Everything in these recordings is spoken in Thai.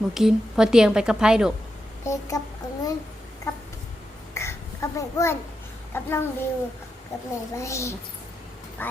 บ่กิน พอเตียงไปกับไผดอกไปกับเอาเงินกับกับแม่อ้วนกับน้องบิวกับแม่ไปไป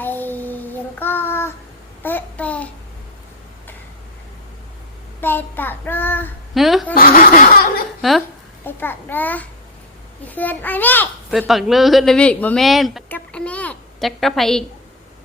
ยังก็ไปไปไปปากเด้อฮะฮะไปปากเด้อเพื่อนไอ้แม่ไปปักเลือขึ้นได้อีกบ่แม่นกับไอ้แม่จักกับไผอีก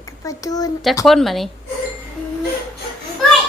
กับประจูนจักคนบัดนี้ เฮ้ย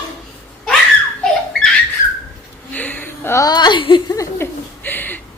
โอ้ย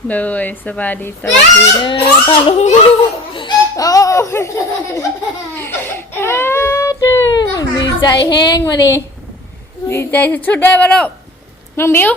เลยสวัสดีสวัสดีเด้อป้าลุงโอ้ยอ้าดื้อดีใจแห้งมาดิดีใจชุดๆได้ป่ะลูกน้องบิว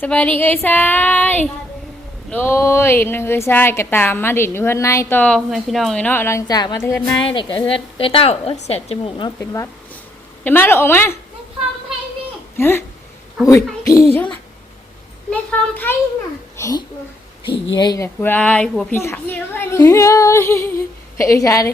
สบายดีเอ้ยชายโดยน้องเอ้ยชายก็ตามมาดินอยู่เพื่อนในต่อแม่พี่น้องเลยเนาะหลังจากมาเทือนในแล้วก็เฮือนเอ้ยเต้าเอ้ยเสียบจมูกเนาะเป็นหวัดเดี๋ยวมาลูกออกมาไม่พร้อมไพ่นี่ฮะอุ้ยพี่จังนะ ไม่พร้อมไพ่น่ะพี่เย้นะผู้ร้ายหัวพี่ขาเดี๋ยวอันเฮ้นี้ยเฮ้ยชายดิ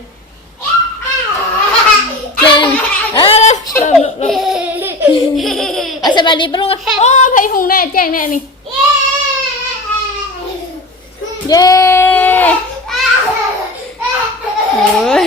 เก่งเออเริ่มเริ่มเอาสบายดีปะลูกโอ้ไผ่หุงแน่แจ้งแน่นี่เย้โอ้ย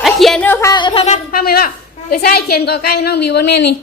เอาเขียนเด้อพาเออพามาพามาบ้างเออใช่เขียนกอไก่ให้น้องวิวบ้างแน่นี่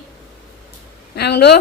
เอามาดู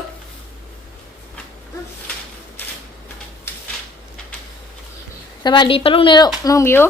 สวัสดีปะลุงเนี่ยลูกน้องบิว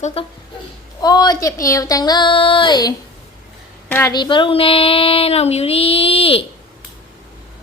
ก็ก็โอ้ยเจ็บเอวจังเลยสวัสดีปะลุงแน่น้องบิวดี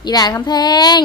อีหลาคำแพง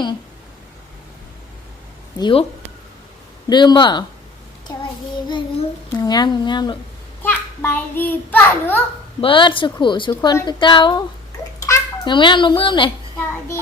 บิวดื่มบ่สวัสดีเพื่อนลูกงามงามลูกสบายดีป่ะลูกเบิร์ดสุขุสุขคนคือเก่างามงามลูกมือมเลยสวัสดี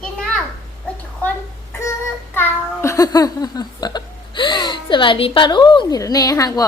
พี่น้องทุกคนคือเก่า สวัสดีป้าลุงเห็นแล้วแน่หักบ่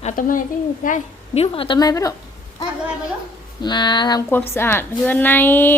เอาต้นไม้ที่ใช่บิวเอาต้นไม้ไปลูกเออไปลูกมาทำความสะอาดเพื่อนใน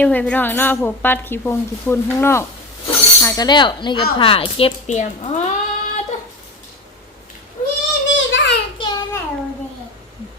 เพื่อนพี่น้องนอกผมปัดขี้พงขี้ฝุ่นข้างนอกหายก็แล้วนี่ก็ผ่าเก็บเตรียมอ๋อจ้ะนี่นี่ได้เจอแล้วเลย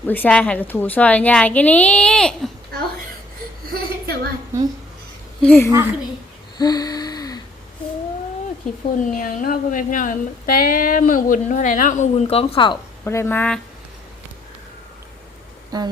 บึกชายหายกระถูซอยยายกินนี้เอาสวัสหึดีโอ้ย ขี้ฝุ่นเนี่ยงนอกเพื่อนพี่น้องแต่มือบุญเท่าไหร่เนาะมือบุญกองเข่าอะไรมาอัน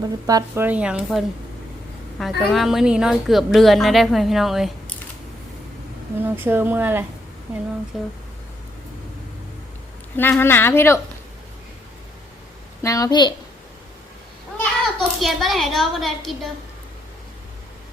บริปัดบริหยังเพิ่นหากันมาเมื่อนี้เน้อยเกือบเดือนนะได้เพื่อนพี่น้องเอ้ยน้องเชื่อเมื่อไรแม่น้องเชื่อหน้าหนาพี่ดุนางมาพี่เนี่ยเอาตัวเกียนมาได้ไหนดอกมาได้กินเด้อ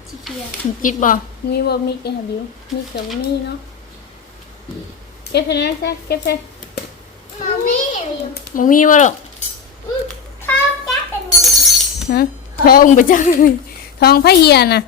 ชิเกียนมีจิตบ่มีบ่มีแกฮะบิวมีกับบ่มีเนาะ เก็บไปนะแซ่เก็บไปมามีอะไรอยู่บ่มีบ่หรอกอืมข้าวจักกันฮะทองไปจังทองพระเฮียน่ะ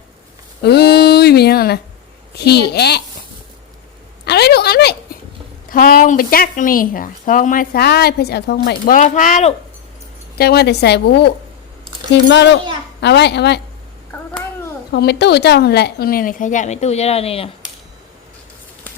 เอ้ยมีหยังน่ะขี้แอะเอาไว้ลูกเอาไว้ทองไปจักนี่ค่ะทองมาซ้ายเพิ่นสิเอาทองใบบ่ท่าลูกจักว่าแต่ใส่บุทีมบ่ลูกเอาไว้เอาไว้ของเพื่อนนี่ของไม่ตู้เจ้าหั่นแหละตรงนี้ในขยะไม่ตู้เจ้าเรานี่นะ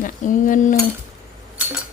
น่ะมีเงินหนึ่ง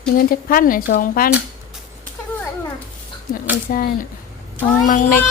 มีเงินจักพันน่ะสองพันทั้งหมดน่ะน่ะไม่ใช่น่ะทองมังเล็ก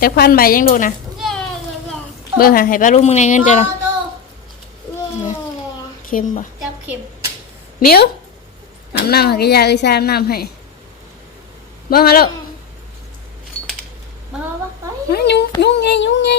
จักพันใบยังดูนะเย่เย่เย่เบอร์หาให้ป้าลูกมึงในเงินเจ้านะโตเย่เค็มบ่จับเข็มบิวอาบน้ำให้กระยาเอ้ยชายอาบน้ำให้เบิ่งฮัลโหลมาบ้าไปมายุ่งยุ่งไงยุ่งไง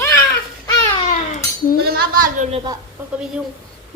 ง่าอ่า มันมาบ้านเลยก็มันก็ไปยุ่ง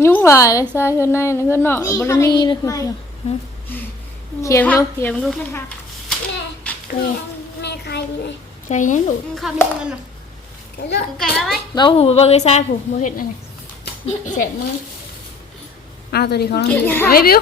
ยุ่งหลายเลยชายเพื่อนในนะเพื่อนนอกบริมีเลยคือฮะเค็มลูกเค็มลูกแม่แม่แม่ใครแม่ใจเย็นลูกเขามีเงินหรอเดี๋ยวไก่แล้วไหมเราหูบ่เคยซาผูบ่เฮ็ดอันนี้แสบมือเอาตัวนี้ของเราเฮ้ยบิว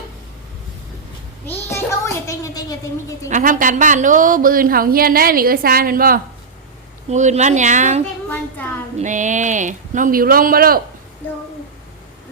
นี่ไงโอ้ยอย่าเต็งอย่าเต็งอย่าเต็งนี่อย่าเต็งเอาทำการบ้านดูบืนเขาเฮียนได้นี่เอ้ยซายเป็นบ่ มือนวันหยังวันจันทร์แน่น้องบิวลงบ่ลูกลง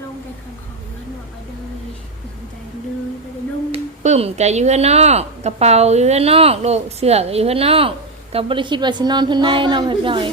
ลงไปของของแล้วหนูไปเลยสนใจเลยไปเลยนุ่มปึ้มก็อยู่ข้างนอก กระเป๋าอยู่ข้างนอกโลกเสื้อก็อยู่ข้างนอกก็บ่ได้คิดว่าสินอนเพิ่นได้น้องเฮ็ดหน่อย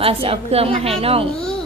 ว่าสิเอาเครื่องมาให้น้อง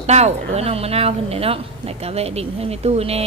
เต้าหรือว่าน้องมะนาวเพิ่นได้เนาะแล้วก็แวะดิ่งเพิ่นในตู้แน่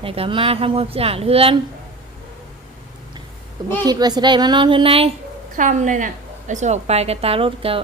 แล้วก็มาทำความสะอาดเรือนก็บ่คิดว่าสิได้มานอนเทื่อในค่ำเลยน่ะ ก็สิออกไปกระตารถก็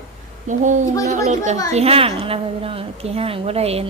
โมโหเนาะรถกับขี่ห้างแล้วพี่น้องขี่ห้างบ่ได้เอ็น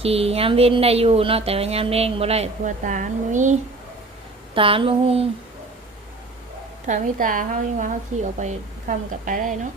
ขี่ยามเว้นได้อยู่เนาะแต่ว่ายามแรงบ่ได้เพราะว่าตาลบ่มีตาลโมโหถ้ามีตาเฮายังว่าเฮาขี่ออกไปคำกับไปได้เนาะ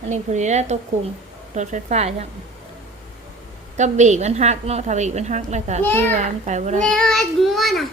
อันนี้พอดีได้ตกคุมรถไฟฟ้าใช่ไหมก็เบรกมันหักเนาะถ้าเบรกมันหักแล้วก็คือว่ามันไปบ่ได้แม่เอาไอ้งัวน่ะ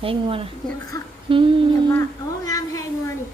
ให้งัวนะยังคักอืมเดี๋ยวมาโอ้งามแทงงัวนี่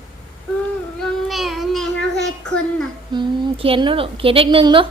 อืม น้องแม่แม่เอาเฮ็ดคนน่ะอืมเขียนดูลูกเขียนเลขหนึ่งดู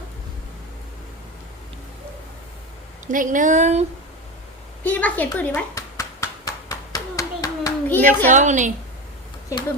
เลขหนึ่งพี่มาเขียนปืนดีไหมพี่เลเอาขเขีสยอนงนี่เขียนปืน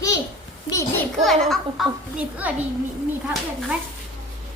พี่บีบบีบเอื้อนะเอาเอาบีบเอื้อดีมีมีพับเอื้อดีไหม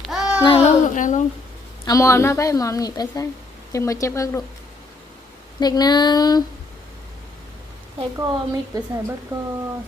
เออนั่งลงลูกนั่งลงเอาหมอนมาไปหมอนนี่ไปใส่จังบ่เจ็บเอิกลูกเลขหนึ่ง ใส่ก็มิกไปใส่เบัดก็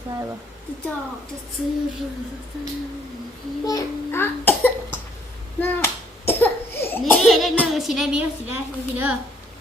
ใส่บ่จะจอกจะซื้อเนี่ยอะน่านี่เลขหนึ่งสีได้บิ้วสีได้สีเด้อ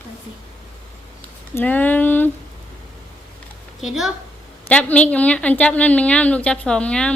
ไปสิหนึ่งเขียนดูจับมิกงามอันจับนั่นมันงามลูกจับสองงาม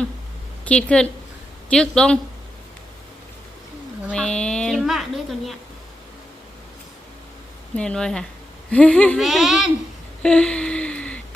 ขีดขึ้น จึกลงแมเขีนยนมากด้วยตัวเนี้ยแมนไว้ค่ะแมน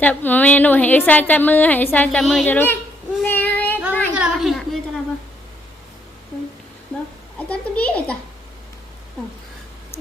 จับมาแม่หนูให้อิซาจับมือให้อิซาจับมือจะลูกแมวมือจะรับผิดมือจะรับป่ะเนาะอาจารย์ตัวนี้เลยจ้ะ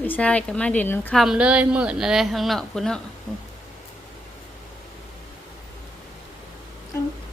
อิซากับมาเด่นคำเลยมืดอะไรข้างนอกคุณเนาะ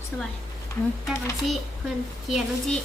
สบายแต่บางทีเพิ่นเขียนบางที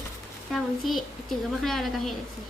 แต่บางทีจืดก็ไม่เคยแล้วก็เห็นสิ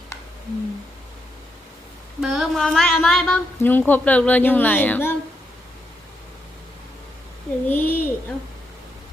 เบอร์มาไม้เอาไม้บ้างยุงครบเลิกเลยยุงไหลอะบ้าง อย่างนี้เอา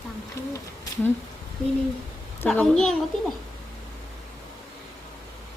สามทุ่หืมนี่นี่จะเอาแง่งเขาที่ไหน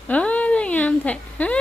เออได้งามแท้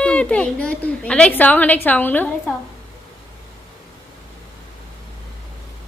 ตู้ยเอเด้งเลยตู้เองอันเล็กสองอันเล็กสองมึงดูไม่ได้สอง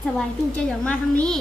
สบายตู้จะอย่างมาทางนี้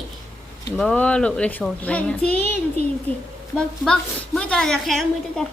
บ่ลูกเล็กสองใช่ไหมเห็นเนี่ยที่ที่ที่บังบังมือจะจะแข็งมือจะจะ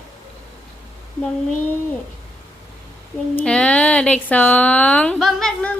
บังมียังมีเออเล็กสองบังเล็กหนึ่ง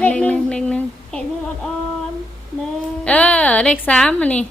เล็กหนึ่งงเล็กหนึ่ง เห็นมืออ่อนๆหนึ่งเออ เล็กสามมันนี่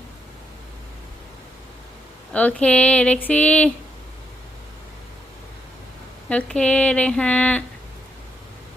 โอเค เล็กสี่โอเค เล็กห้า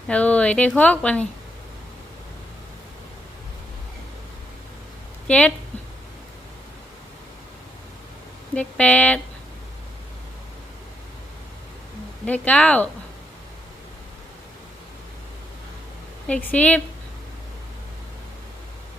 โอ้ยเล็กหกวันนี้เจ็ดเล็กแปดเล็กเก้าเล็กสิบ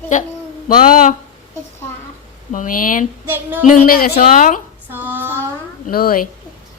นี่นั่งงามๆเลยลูกนั่งลงนั่งลงเอาจำตัวกันอันนับดูให้ให้น้องนับดูใช่ให้เอาถ้วยน้องดูเลขยังนี่เหรอบิวบิวบิวบิวได้ยังเลขสองบ่แม่นบ่แม่นเลขหนึ่งโดยบ้างหลังเลขสามบ่แม่นเลจะขหนึ่งบ่เลขสามบ่แม่นเลขหนึ่งหนึ่งเลขกับสองสองโดย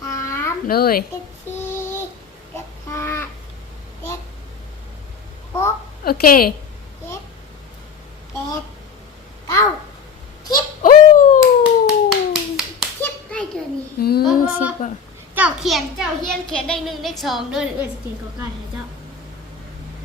สามโดยเลขสี่เลขห้าเลขหกโอเคเจ็ดแปดเก้าสิบอู้สิบได้ตัวนี้อืมสิบว่ะเจ้าเขียนเจ้าเขียนเขียนได้หนึ่งได้สองเด้อเออสกินก็ใกล้ให้เจ้า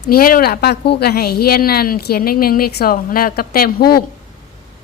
นี่ให้ดูละป้าคู่กับให้เฮียนนั่นเขียนเลขหนึ่งเลขสองแล้วกับแต้มฮูบ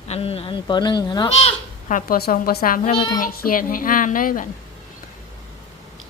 อันอันปหนึ่งอะเนาะผ่าปสองปสามแล้วมันก็ให้เขียนให้อ่านเลยบัด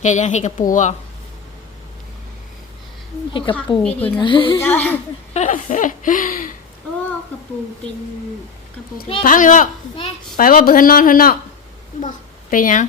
เห็ดยังเห็ดกระปูอะเห็ดกระปูคืคือนะนะโอ้กระปูเป็นกระปูเป็นพักไปว่าแม่ไปว่าเบื่อนอนเถอะเนาะบอกเป็นหยัง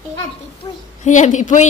ไอ้อันติปุ้ยอย่า bị ปุ้ย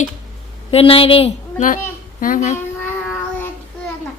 เพื่อนนายดิมันนายแม่ฮะแม่ฮะ มาเอาเพื่อนอะ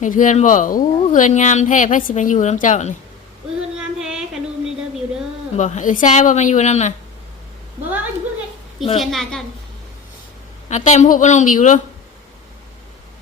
ให้เพื่อนบอกอู้เพื่อนงามแท้ไพ่สิมาอยู่น้ำเจ้านี่อุ้ยคนงามแท้กระดูมในเดอร์บิวเดอร์บอกเออใช่ว่ามาอยู่น้ำน่ะบอกว่าเอาอยู่เพื่อนเลยอีเขียนหน้าจันเอาแต้มฮูบมาลงบิวด้วย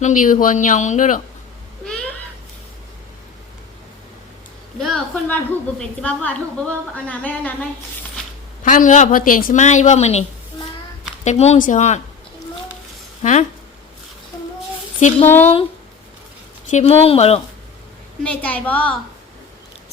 น้องบิวหัวยองมึงด้วยดอกเด้อคนวาดรูปบ่เป็นจะบ้าวาดรูปบ่ว่าเอาหน้าไหมเอาหน้าไหมพักมีว่าพอเตียงสิมาอยู่บ่มื้อนี่มาจักโมงสิฮอดขี้มูกฮะขี้มูกสิบโมง สิบโมงบ่ลูกในใจบ่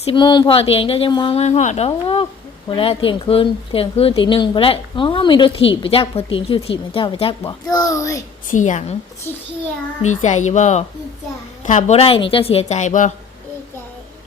สิบโมงพอเตียงจะยังมองมาหอดดอกพอแล้วเที่ยงคืนเที่ยงคืนตีหนึ่งพอแล้วอ๋อมีรถถีบไปจักพอเตียงคิวถีบมันเจ้าไปจักบ่โดยเสียงสีเขียวดีใจอยู่บ่ดีใจถ้าบ่ได้นี่เจ้าเสียใจบ่ดีใจ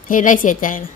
เฮ็ดได้เสียใจนะ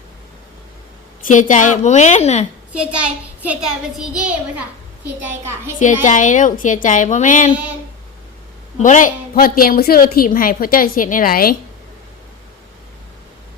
เสียใจบ่แม่นน่ะเสียใจเสียใจเป็นสีเย่ไหมค่ะเสียใจกะให้เสียใจแล้วเสียใจบ่แม่นแม่น บ่ได้พอเตียงบ่ซื้อรถถีบให้เพราะเจ้าเสียในไหล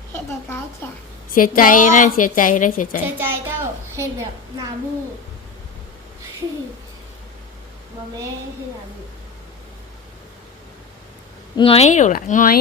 เฮ็ดได้ไรจ้ะเสียใจนะเสียใจได้เสียใจ เสียใจเจ้าเฮ็ดแบบหนาบูบ่แม่เฮ็ดหนาบูหงอยลูกล่ะหงอย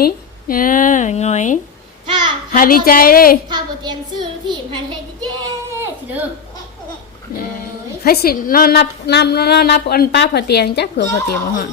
เออหงอยถ้าถ้าดีใจเด้ถ้าบ่เตรียมซื้อทีมให้ให้ดีเจ้สิเด้อเด้อพระสินอนนับนับนอนนับอันป้าพอเตียงจักเผื่อพอเตียงมาหอน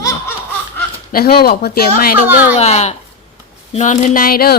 แล้วโทรบอกพอเตียงใหม่เด้อเด้อว่า นอนเทือนในเด้อ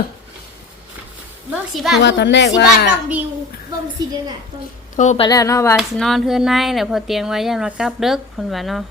เบิ่งสิบ้าเพราะว่าตอนแรกสิว่าบ้านน้องบิวเบิ่งสิเด้อน่ะต้นโทรไปแล้วเนาะว่าสินอนเทือนในแล้วพอเตียงว่าย่านว่ากลับเดึกเพิ่นว่าเนาะ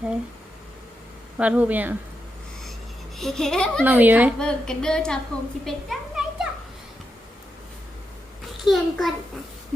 เฮ้ยว่าทูบยัง น้องบิวเอ้ย เบิ่งกันเด้อจ้าผมสิเป็นจังไดจ้ะเขียนก่อน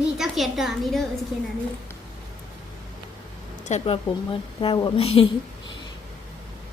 นี่เจ้าเขียนต่อนี่เด้อเออสิเขียนอันนี้ ชัดว่าผมเพิ่นเล่าว่าไม่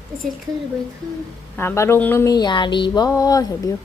จะเช็ดคือหรือบ่คือถามปลาลุงนู้มียาดีบ่เฉยบิว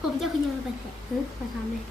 ผมเจ้าคือยังไปแท้เฮ้ยมาทำเลย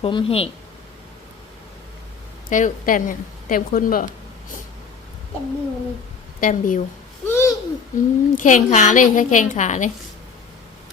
ผมแห้งแต่ลูกแต้มเนี่ยแต้มคุณบ่เต็มบิวนี่แต้มบิวนี่อืมแข่งขาเลยใช้แข่งขาเลย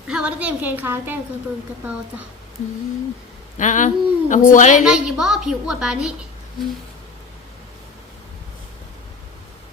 ถ้าว่าได้เต็มแขนขาแก้มกระตูนกระโตจ้ะอะ อะเอาหัวเลยได้ดิอยี่บ่ผิวอวดปานนี้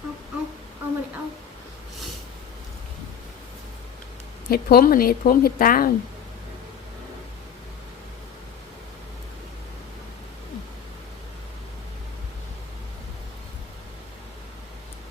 เอาเอาเอามาเลยเอาเห็ดผมอันนี้เห็ดผมเห็ดตามัน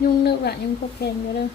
ยุ่งเลิกละยุ่งพวกแกงเยอะเลย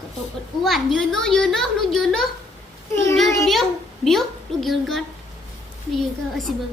กระโตอ้วนยืนนู้ยืนนู้ลูกยืนนู้ ลูกยืนกับบิวบิวลูกยืนก่อนลูกยืนก็เอาสิเบิ่ง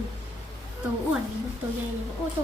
โตอ้วนนี่บ่โตใหญ่นี่บ่โอ้โต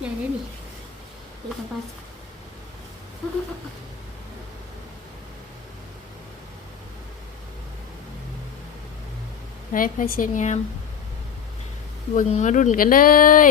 ใหญ่ได้นี่นี่กับป้าไปไปเช็ดงามเบึงมารุ่นกันเลย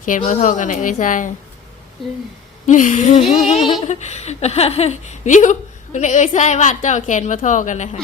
เขียนมาโทรกันเลยเอ้ยใช่ อืมวิวคุณเอ้ยใช่วาดเจ้าแขนมาโทรกันเลยค่ะ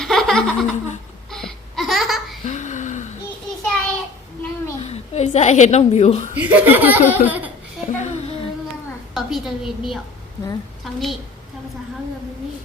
อีอีชายนั่งนี่เอ้ยใช่เห็นน้องบิวจะต้องยืนยังอะต่อพี่ตะเวนเดียวนะทางนี้ทางภาษาเฮาเรือมันนี่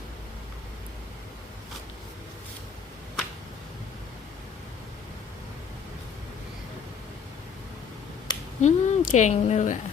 อืมเก่งเลยอะอืม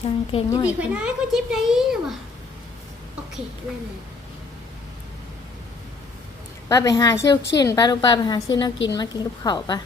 ช่างเก่งจะมากตีไปได้ก็จิ๊บได้นะวะโอเคนั่นแหละป้าไปหาชื่อลูกชิ้นป้าลูกป้าไปหาชื่อน่ากินมากินกับข้าวป้า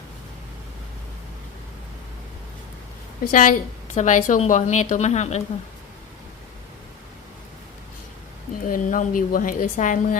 ไม่ใช่สบายชงบอกให้แม่ตัวมาห้ามเลยค่ะเอินน้องบิวบอกให้เอ้ยชายเมื่อ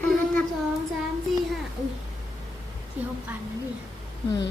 หนึ่งสองสามสี่ห้าอุ้ยที่หกอันนะนี่อืม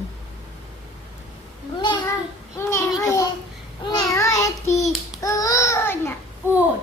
แม่แม่แม่แม่แม่ตีเออน่ะโอ้ย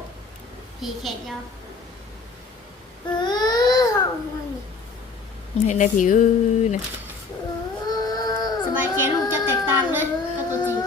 ตีแขนยาวเออ เห็นได้ผิวนะสบายแขนลูกจะแตกต่างเลยกับตัวจริง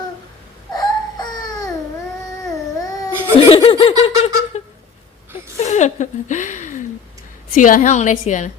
เสือให้ห้องได้เสือนะ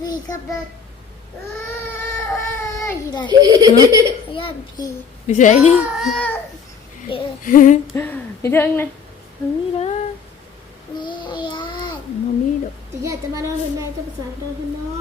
พี่ครับเด็กเออยี่ได้ย่านพี่ไม่ใช่เออไม่เทิงนะเฮ้ยนะนี่ย่านมันนี่ดอกจะอยากจะมาเล่าคนใดจะภาษาเดินคนนอ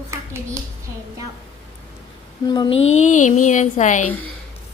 กโอ้คักเลยดิแทนเจ้ามันบ่มี มีได้ใส่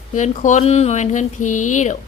เพื่อนคนบ่แมันเป็นเพื่อนผีดอก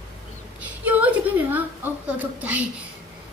ยูจะเป็นแบบว่าโอ้ตัวตกใจ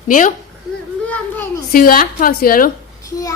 บิวคือเรื่องไทยเนี่ยเสือเท่าเสือดูเชื้อ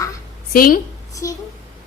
สิงชิ้น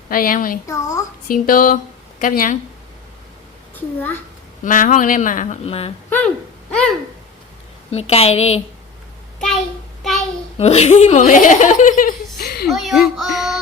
อะไรยังมานี่โตสิงโตกับหยังเชื้อมาห้องได้มามาฮึ่มฮึ่มมีไก่เด้ไก่ไก่เฮ้ยหมองเลยโอโยโออ้าโอ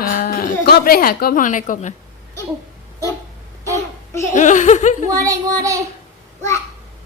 เออกบเลยค่ะกบห้องในกบนะเอฟเอฟงัวเลยงัวเลยว่า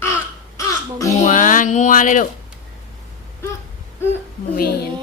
อะอะบ่แม่งัวงัวเลยลูกนเมน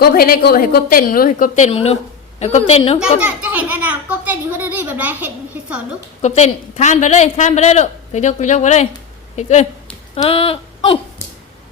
กบให้ได้กบให้กบเต้นดูให้กบเต้นมึงดูให้กบเต้นดูจะกบจะจะเห็นอันน่ะกบเต้นอยู่เขาดื้อๆแบบไรเห็นเห็นสอนลูกกบเต้นทานไปเลยทานไปเลยลูกไปยกไปยกไปเลยไปเกินเออโอ้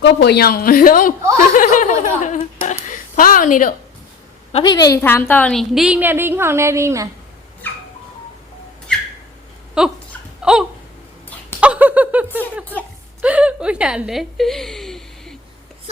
กบหัวยองเอ้าโอ้โหพ่อนี่ลูก มาพี่ไปถามต่อนี่ดิ้งเนี่ยดิ้งห้องเนี่ยดิ้งนะโอ้โอ้โอ้ยอย่าเลย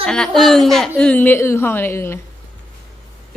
อันนั้นอึงเนี่ยอึงเนี่ยอึงห้องอะไรอึงนะ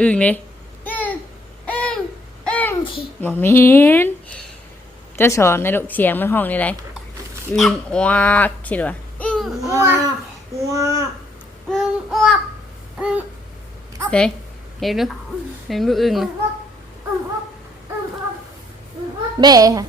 อึงเนี่ยอึงอึงอึงบอกเมนจะสอนในลูกเสียงมันห้องนี่ไรอึงว้าคิดว่าอึงอ้วกอ้วกอึงอ้วกอึงเฮ้ย เห็นดูเห็นดูอึงนะอ้วกอึงอ้วกอึงอ้วกอึงอ้วกเบ้ค่ะ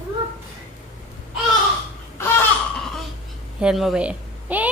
เห็นมาเบ้เอ๊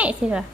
ะคิดว่า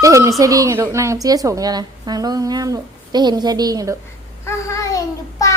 จะเห็นมีเสดีไงลูกนางเสียส่งยังไงนางต้องงามลูกจะเห็นมีเสดีไงลูกฮ่าฮ่าเห็นอยู่ป่า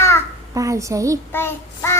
ป้าอยู่ใส่ไปป่า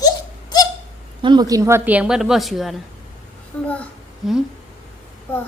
กิ๊กกิ๊กมันบ่กินพอเตียงเบิดบ่เชื่อนะบ่หืมบ่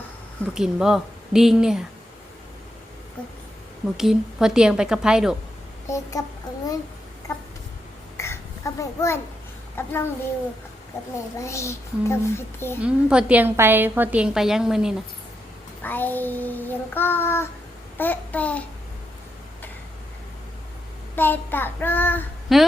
บ่กินบ่ดิงเนี่ยค่ะบ่กิน พอเตียงไปกับไผดอกไปกับเอาเงินกับกับแม่อ้วนกับน้องบิวกับแม่ใบกับพี่เตียอืมพอเตียงไป พอเตียงไปยังมื้อนี้น่ะไปยังก็เป๊ะเป๊ะไปปากเด้อฮะ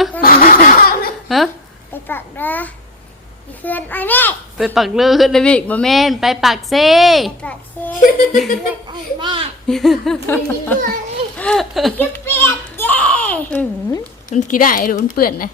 ฮะไปปากเด้อมี เพื่อนไอ้แม่ไปปักเลือขึ้นได้บิกบ่แม่นไปปักเซ่ไปปากเซ่มีเพื่อนไอ้แม่มีเพื่อนกิ๊บเปียกเย้เออมันกี่ได้ดูมันเปื้อนนะ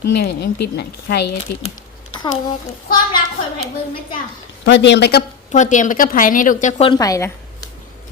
มันเนี่ยยังติดน่ะใครติดน่ะใครได้ความรักคนไผ่มึงนะจ๊ะพอเตียงไปกับพอเตียงไปกับไผในลูกจะคนไผนะ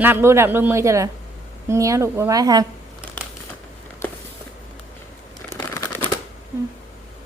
นับดูนับดูมือจะละเนี้ยลูกไว้ฮะ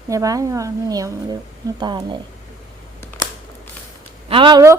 อย่าบ้ายก่อนเหนียวลูกน้ำตาลเลย เอาเอาลูก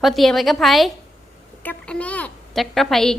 พอเตียงไปกับไผกับไอ้แม่จะกับไผอีก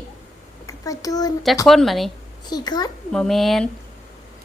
กับประจูนจะคนมานี่สี่คนโมเมน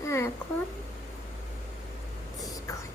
ห้าคนสี่คน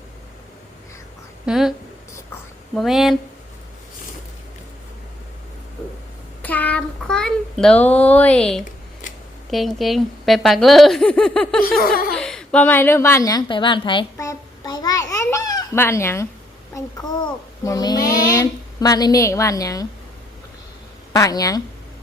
ฮึโมเมนสามคน โดย เก่งเก่งไปปักเลย ว่าไม่เรื่องบ้านหยังไปบ้านไผไปไปบ้านไอ้แม่บ้านหยังบ้านโคกโมเมนบ้านไอเมฆบ้านหยังปากหยัง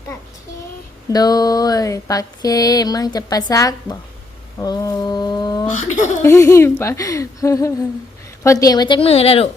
ปักเชโดยปากเคเมืองจะไปซักบอกโอ้ ปะพอเตียงไปจักมือแล้วลูก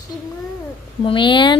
ชิมือโมเมน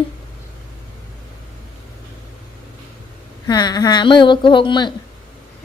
หาหามือว่ากูหกมือ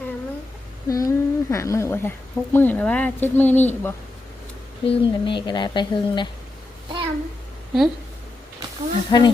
หามืออืม หามือว่าค่ะหกมือแล้วว่าเจ็ดมือนี่บอกลืมแต่แม่ก็ได้ไปหึงนะแต้มฮะเอามาพังใน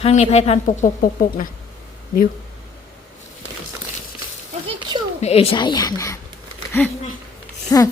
พังในไพ่พันปุกปุกปุกปุกนะบิวแล้วจะชูเอ้ยใช่ยานะฮะฮะ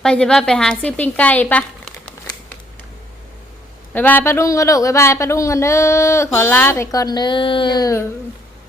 ไปจะบ้าไปหาซื้อปิ้งไก่ปะบายบายป้าดุ้งก็ลูกบายบายป้าดุ้งกันเด้อขอลาไปก่อนเด้อ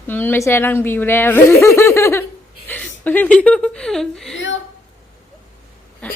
มันไม่ใช่รังบิวแล้ว บิวบิว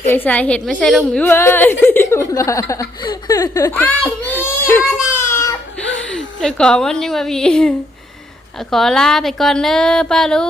เอ้ยสาเหตุไม่ใช่ลงมิวเว้ยไอ้บิวมาแล้วเจะขอวันนี้มาพี่ขอลาไปก่อนเด้อป้าลุ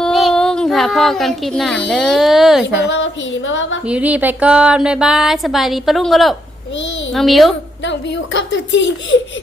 งถ้าพ่อกันคลิปหน้าเด้อนี่บ้าบ้าบ้าผีนี่บ้าบ้าบ้าบิวดีไปก่อนบ๊ายบายสบายดีป้าลุงก็ลูกนี่น้องบิวน้องบิวกับตัวจริง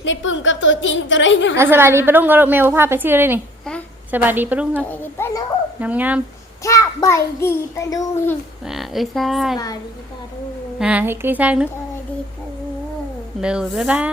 ในปุ่มกับตัวจริงจะได้ไงอะสบายดีป้าลุงก็ลูกเมลพาไปชื่อเลยนี่ฮะสบายดีป้าลุงครับสบายดีปะลูกงามงาม ถ้าใบดีปะลูกๆอ่าเอ้ยซ่าสยบายดีปะลูกอ่าให้กุ้ยซ่างนึกสบายดีปะลูกเด้อบ๊ายบา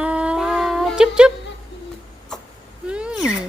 ยจุ๊บจุ๊บอืม